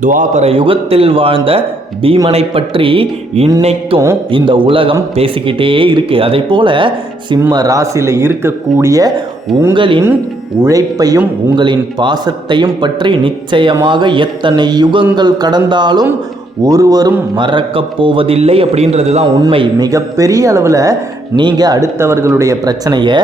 துவாபர யுகத்தில் வாழ்ந்த பீமனை பற்றி இன்னைக்கும் இந்த உலகம் பேசிக்கிட்டே இருக்கு. அதே போல சிம்ம ராசியில் இருக்கக்கூடிய உங்களின் உழைப்பையும் உங்களின் பாசத்தையும் பற்றி நிச்சயமாக எத்தனை யுகங்கள் கடந்தாலும் ஒருவரும் மறக்கப் போவதில்லை அப்படின்றது தான் உண்மை. மிகப்பெரிய அளவில் நீங்கள் அடுத்தவர்களுடைய பிரச்சனையை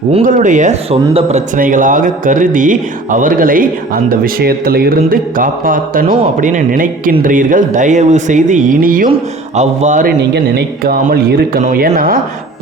உங்களுடைய சொந்த பிரச்சனைகளாக கருதி அவர்களை அந்த விஷயத்தில் இருந்து காப்பாற்றணும் அப்படின்னு நினைக்கின்றீர்கள். தயவு செய்து இனியும் அவ்வாறு நீங்கள் நினைக்காமல் இருக்கணும். ஏன்னா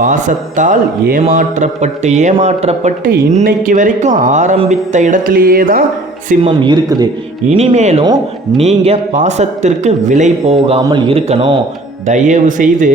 பாசத்தால் ஏமாற்றப்பட்டு ஏமாற்றப்பட்டு இன்னைக்கு வரைக்கும் ஆரம்பித்த இடத்துலையே தான் சிம்மம் இருக்குது. இனிமேலும் நீங்கள் பாசத்திற்கு விலை போகாமல் இருக்கணும். தயவு செய்து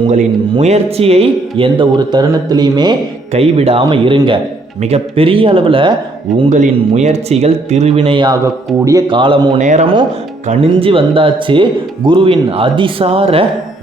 உங்களின் முயற்சியை எந்த ஒரு தருணத்திலையுமே கைவிடாமல் இருங்க. மிகப்பெரிய அளவில் உங்களின் முயற்சிகள் திருவினையாகக்கூடிய காலமோ நேரமோ கணிஞ்சு வந்தாச்சு. குருவின் அதிசார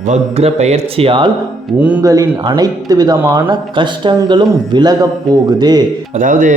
வக்ர பயிற்சியால் உங்களின் அனைத்து விதமான கஷ்டங்களும் விலகப் போகுது. அதாவது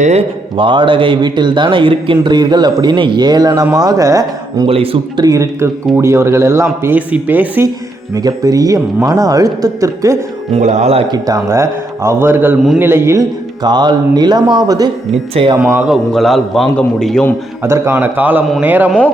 வாடகை வீட்டில் தானே இருக்கின்றீர்கள் அப்படின்னு ஏளனமாக உங்களை சுற்றி இருக்கக்கூடியவர்கள் எல்லாம் பேசி பேசி மிகப்பெரிய மன அழுத்தத்திற்கு உங்களை ஆளாக்கிட்டாங்க. அவர்கள் முன்னிலையில் கால் நிலமாவது நிச்சயமாக உங்களால் வாங்க முடியும். அதற்கான காலமோ நேரமோ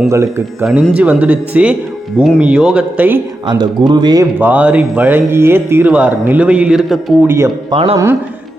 உங்களுக்கு கணிஞ்சு வந்துடுச்சு. பூமி யோகத்தை அந்த குருவே வாரி வழங்கியே தீர்வார். நிலுவையில் இருக்கக்கூடிய பணம்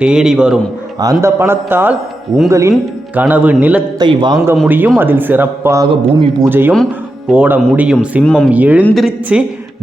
தேடி வரும். அந்த பணத்தால் உங்களின் கனவு நிலத்தை வாங்க முடியும். அதில் சிறப்பாக பூமி பூஜையும் போட முடியும். சிம்மம் எழுந்திருச்சு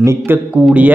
நிற்கக்கூடிய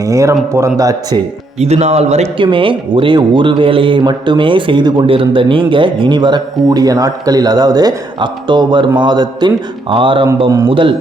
நேரம் பிறந்தாச்சு. இது நாள் வரைக்குமே ஒரே ஒரு வேலையை மட்டுமே செய்து கொண்டிருந்த நீங்கள் இனி வரக்கூடிய நாட்களில் அதாவது அக்டோபர் மாதத்தின் ஆரம்பம் முதல்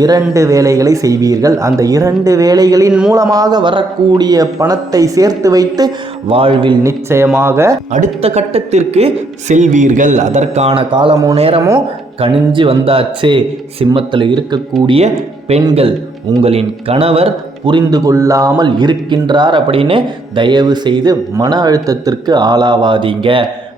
இரண்டு வேலைகளை செய்வீர்கள். அந்த இரண்டு வேலைகளின் மூலமாக வரக்கூடிய பணத்தை சேர்த்து வைத்து வாழ்வில் நிச்சயமாக அடுத்த கட்டத்திற்கு செல்வீர்கள். அதற்கான காலமோ நேரமோ கணிஞ்சு வந்தாச்சே. சிம்மத்தில் இருக்கக்கூடிய பெண்கள் உங்களின் கணவர் புரிந்து கொள்ளாமல் இருக்கின்றார் அப்படின்னு தயவு செய்து மன அழுத்தத்திற்கு ஆளாவாதீங்க.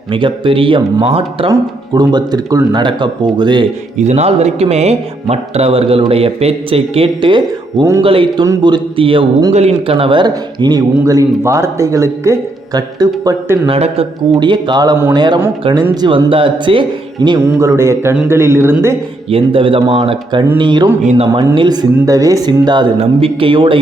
மிகப்பெரிய மாற்றம் குடும்பத்திற்குள் நடக்கப் போகுது. இது நாள் வரைக்குமே மற்றவர்களுடைய பேச்சை கேட்டு உங்களை துன்புறுத்திய உங்களின் கணவர் இனி உங்களின் வார்த்தைகளுக்கு கட்டுப்பட்டு நடக்கக்கூடிய காலமும் நேரமும் கணிஞ்சு வந்தாச்சு. இனி உங்களுடைய கண்களிலிருந்து எந்த விதமான கண்ணீரும் இந்த மண்ணில் சிந்தவே சிந்தாது. நம்பிக்கையோடு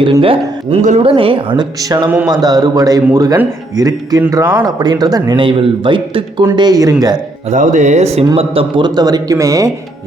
இருங்க. உங்களுடனே அனுக்ஷணமும் அந்த அறுபடை முருகன் இருக்கின்றான் அப்படின்றத நினைவில் வைத்து கொண்டே இருங்க. அதாவது சிம்மத்தை பொறுத்த வரைக்குமே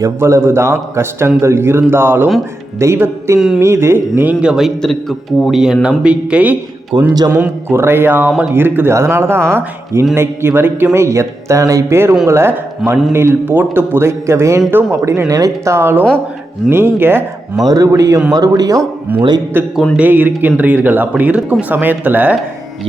எவ்வளவு தான் கஷ்டங்கள் இருந்தாலும் தெய்வத்தின் மீது நீங்கள் வைத்திருக்கக்கூடிய நம்பிக்கை கொஞ்சமும் குறையாமல் இருக்குது. அதனால தான் இன்னைக்கு வரைக்குமே எத்தனை பேர் உங்களை மண்ணில் போட்டு புதைக்க வேண்டும் அப்படின்னு நினைத்தாலும் நீங்கள் மறுபடியும் மறுபடியும் முளைத்து கொண்டே இருக்கின்றீர்கள். அப்படி இருக்கும் சமயத்தில்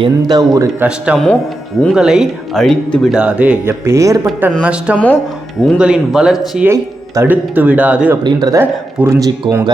எந்த ஒரு கஷ்டமும் உங்களை அழித்து விடாது. எப்பேற்பட்ட நஷ்டமும் உங்களின் வளர்ச்சியை தடுத்து விடாது அப்படின்றத புரிஞ்சுக்கோங்க.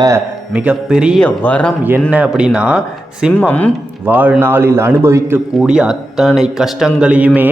மிகப்பெரிய வரம் என்ன அப்படின்னா சிம்மம் வாழ்நாளில் அனுபவிக்கக்கூடிய அத்தனை கஷ்டங்களையுமே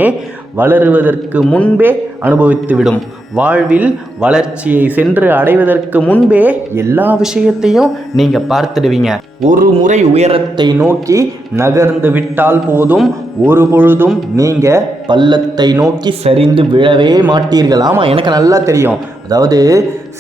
வளருவதற்கு முன்பே அனுபவித்துவிடும். வாழ்வில் வளர்ச்சியை சென்று அடைவதற்கு முன்பே எல்லா விஷயத்தையும் நீங்கள் பார்த்துடுவீங்க. ஒரு முறை உயரத்தை நோக்கி நகர்ந்து விட்டால் போதும். ஒரு பொழுதும் நீங்கள் பள்ளத்தை நோக்கி சரிந்து விழவே மாட்டீர்கள். ஆமாம் எனக்கு நல்லா தெரியும். அதாவது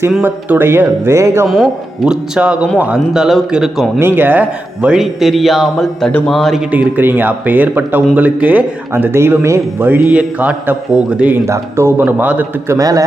சிம்மத்துடைய வேகமும் உற்சாகமும் அந்த அளவுக்கு இருக்கும். நீங்கள் வழி தெரியாமல் தடுமாறிக்கிட்டு இருக்கிறீங்க. அப்போ ஏற்பட்ட உங்களுக்கு அந்த தெய்வமே வழியை காட்டப் போகுது. இந்த அக்டோபர் அக்டோபர் மாதத்துக்கு மேலே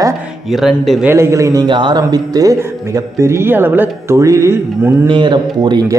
இரண்டு வேலைகளை நீங்கள் ஆரம்பித்து மிகப்பெரிய அளவில் தொழிலில் முன்னேற போகிறீங்க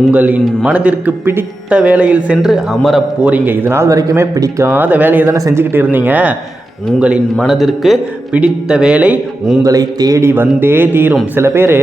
உங்களின் மனதிற்கு பிடித்த வேலையில் சென்று அமர போகிறீங்க இது நாள் வரைக்குமே பிடிக்காத வேலையை தானே செஞ்சுக்கிட்டு இருந்தீங்க. உங்களின் மனதிற்கு பிடித்த வேலை உங்களை தேடி வந்தே தீரும். சில பேர்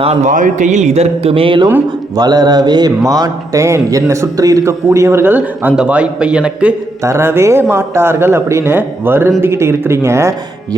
நான் வாழ்க்கையில் இதற்கு மேலும் வளரவே மாட்டேன். என்னை சுற்றி இருக்கக்கூடியவர்கள் அந்த வாய்ப்பை எனக்கு தரவே மாட்டார்கள் அப்படின்னு வருந்திக்கிட்டு இருக்கிறீங்க.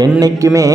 என்னைக்குமே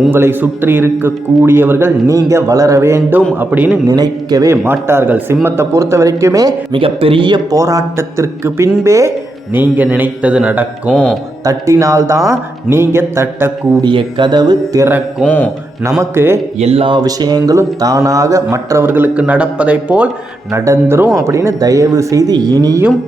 உங்களை சுற்றி இருக்கக்கூடியவர்கள் நீங்கள் வளர வேண்டும் அப்படின்னு நினைக்கவே மாட்டார்கள். சிம்மத்தை பொறுத்த வரைக்குமே மிகப்பெரிய போராட்டத்திற்கு பின்பே நீங்கள் நினைத்தது நடக்கும். தட்டினால்தான் நீங்கள் தட்டக்கூடிய கதவு திறக்கும். நமக்கு எல்லா விஷயங்களும் தானாக மற்றவர்களுக்கு நடப்பதைப் போல் நடந்துரும் அப்படின்னு தயவு செய்து இனியும்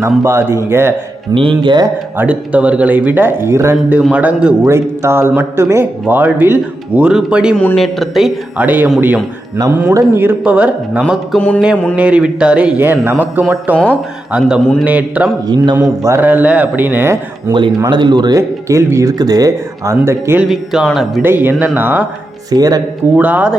நம்பாதீங்க. நீங்கள் அடுத்தவர்களை விட இரண்டு மடங்கு உழைத்தால் மட்டுமே வாழ்வில் ஒரு படி முன்னேற்றத்தை அடைய முடியும். நம்முடன் இருப்பவர் நமக்கு முன்னே முன்னேறிவிட்டாரே ஏன் நமக்கு மட்டும்? அந்த முன்னேற்றம் இன்னமும் வரலை அப்படின்னு உங்களின் மனதில் ஒரு கேள்வி இருக்குது. அந்த கேள்விக்கான விடை என்னன்னா சேரக்கூடாத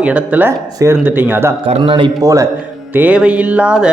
இடத்துல சேர்ந்துட்டீங்க. அதான் கர்ணனை போல. தேவையில்லாத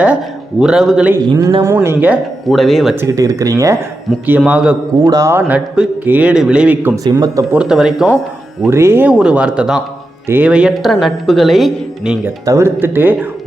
உறவுகளை இன்னமும் நீங்கள் கூடவே வச்சுக்கிட்டு இருக்கிறீங்க. முக்கியமாக கூடா நட்பு கேடு விளைவிக்கும் சிம்மத்தை பொறுத்த வரைக்கும் ஒரே ஒரு வார்த்தை தான். தேவையற்ற நட்புகளை நீங்கள் தவிர்த்துட்டு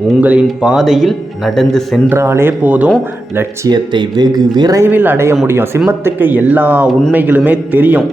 உங்களின் பாதையில் நடந்து சென்றாலே போதும் லட்சியத்தை வெகு விரைவில் அடைய முடியும். சிம்மத்துக்கு எல்லா உண்மைகளுமே தெரியும்.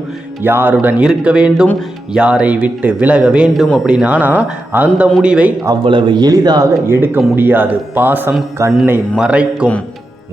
யாருடன் இருக்க வேண்டும் யாரை விட்டு விலக வேண்டும் அப்படின்னா அந்த முடிவை அவ்வளவு எளிதாக எடுக்க முடியாது. பாசம் கண்ணை மறைக்கும்.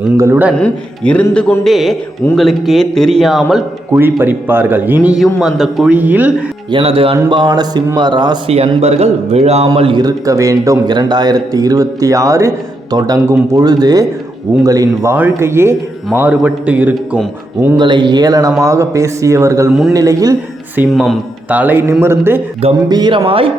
உங்களுடன் இருந்து கொண்டே உங்களுக்கே தெரியாமல் குழி பறிப்பார்கள். இனியும் அந்த குழியில் எனது அன்பான சிம்ம ராசி அன்பர்கள் விழாமல் இருக்க வேண்டும். இரண்டாயிரத்தி இருபத்தி ஆறு தொடங்கும் பொழுது உங்களின் வாழ்க்கையே மாறுபட்டு இருக்கும். உங்களை ஏளனமாக பேசியவர்கள் முன்னிலையில் சிம்மம் தலை நிமிர்ந்து கம்பீரமாய்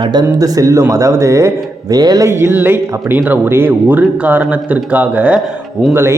நடந்து செல்லும். அதாவது வேலை இல்லை அப்படின்ற ஒரே ஒரு காரணத்திற்காக உங்களை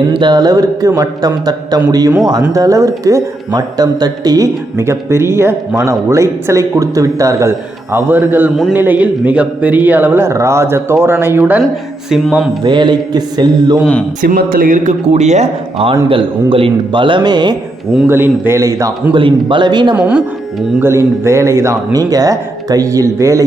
எந்த அளவிற்கு மட்டம் தட்ட முடியுமோ அந்த அளவிற்கு மட்டம் தட்டி மிகப்பெரிய மன உளைச்சலை கொடுத்து விட்டார்கள். அவர்கள் முன்னிலையில் மிகப்பெரிய அளவில் ராஜ தோரணையுடன் சிம்மம் வேலைக்கு செல்லும். சிம்மத்தில் இருக்கக்கூடிய ஆண்கள் உங்களின் பலமே உங்களின் வேலைதான். உங்களின் பலவீனமும் உங்களின் வேலைதான். நீங்கள் கையில் வேலை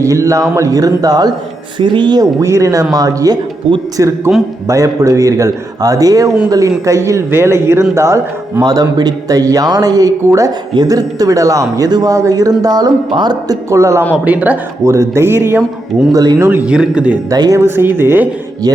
இல்லாமல் இருந்தால் சிறிய உயிரினமாகிய பூச்சிற்கும் பயப்படுவீர்கள். அதே உங்களின் கையில் வேலை இருந்தால் மதம் பிடித்த யானையை கூட எதிர்த்து விடலாம். எதுவாக இருந்தாலும் பார்த்து கொள்ளலாம் அப்படின்ற ஒரு தைரியம் உங்களினுள் இருக்குது. தயவு செய்து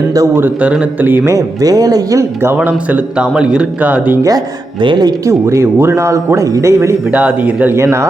எந்த ஒரு தருணத்திலையுமே வேலையில் கவனம் செலுத்தாமல் இருக்காதீங்க. வேலைக்கு ஒரே ஒரு நாள் கூட இடைவெளி விடாதீர்கள். ஏன்னா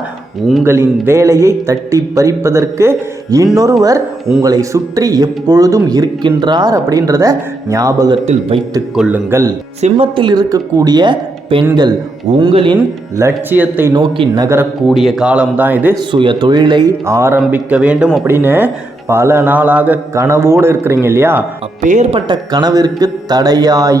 உங்களின் வேலையை தட்டி பறிப்பதற்கு இன்னொருவர் உங்களை சுற்றி எப்பொழுதும் இருக்கின்றார் அப்படின்றத ஞாபகத்தில் வைத்துக் கொள்ளுங்கள். சிம்மத்தில் இருக்கக்கூடிய பெண்கள் உங்களின் லட்சியத்தை நோக்கி நகரக்கூடிய காலம்தான் இது. சுய தொழிலை ஆரம்பிக்க வேண்டும் அப்படின்னு பல நாளாக கனவோடு இருக்கிறீங்க இல்லையா? அப்பேற்பட்ட கனவிற்கு தடையாய்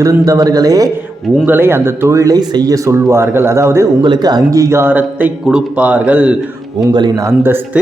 இருந்தவர்களே உங்களை அந்த தொழிலை செய்ய சொல்வார்கள். அதாவது உங்களுக்கு அங்கீகாரத்தை கொடுப்பார்கள். உங்களின் அந்தஸ்து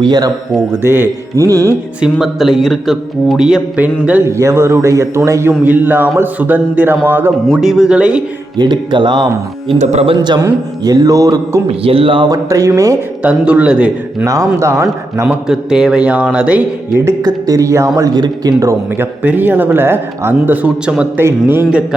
உயரப்போகுது. இனி சிம்மத்தில் இருக்கக்கூடிய பெண்கள் எவருடைய துணையும் இல்லாமல் சுதந்திரமாக முடிவுகளை எடுக்கலாம். இந்த பிரபஞ்சம் எல்லோருக்கும் எல்லாவற்றையுமே தந்துள்ளது. நாம் தான் நமக்கு தேவையானதை எடுக்க தெரியாமல் இருக்கின்றோம். மிகப்பெரிய அளவில் அந்த சூட்சமத்தை நீங்கள்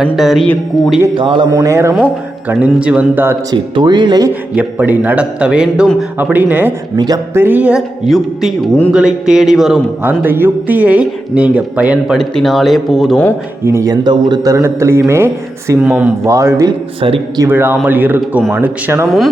கூடிய காலமோ நேரமோ கணிஞ்சு வந்தாச்சு. தொழிலை எப்படி நடத்த வேண்டும் அப்படின்னு மிகப்பெரிய யுக்தி உங்களை தேடி வரும். அந்த யுக்தியை நீங்கள் பயன்படுத்தினாலே போதும். இனி எந்த ஒரு தருணத்திலையுமே சிம்மம் வாழ்வில் சறுக்கி விழாமல் இருக்கும். அனுக்ஷணமும்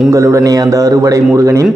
உங்களுடனே. அந்த அறுவடை முருகனின்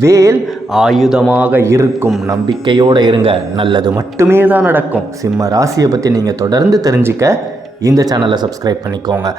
வேல் ஆயுதமாக இருக்கும். நம்பிக்கையோடு இருங்க. நல்லது மட்டுமே தான் நடக்கும். சிம்ம ராசியை பற்றி நீங்கள் தொடர்ந்து தெரிஞ்சுக்க இந்த சேனலை சப்ஸ்கிரைப் பண்ணிக்கோங்க.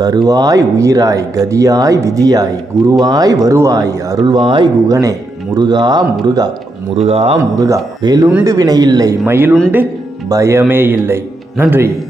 கருவாய் உயிராய் கதியாய் விதியாய் குருவாய் வருவாய் அருள்வாய் குகனே முருகா முருகா முருகா முருகா. வேலுண்டு வினையில்லை மயிலுண்டு பயமே இல்லை. நன்றி.